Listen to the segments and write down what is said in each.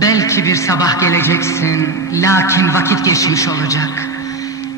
Belki bir sabah geleceksin, lakin vakit geçmiş olacak.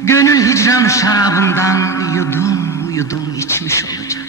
Gönül hicran şarabından yudum yudum içmiş olacak.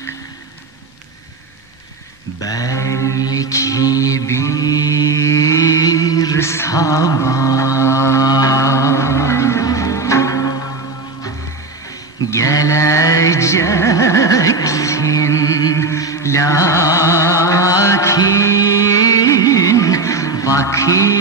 Belki bir sabah geleceksin lakin vakit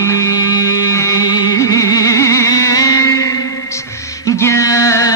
geçmiş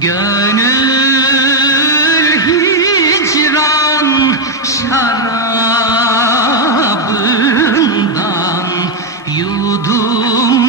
Gönül hicran şarabından yudum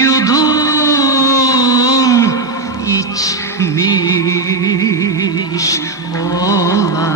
yudum içmiş olacak.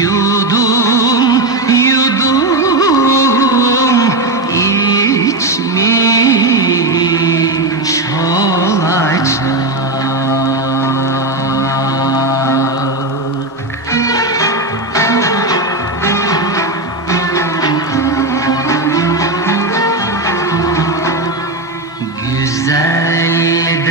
Yudum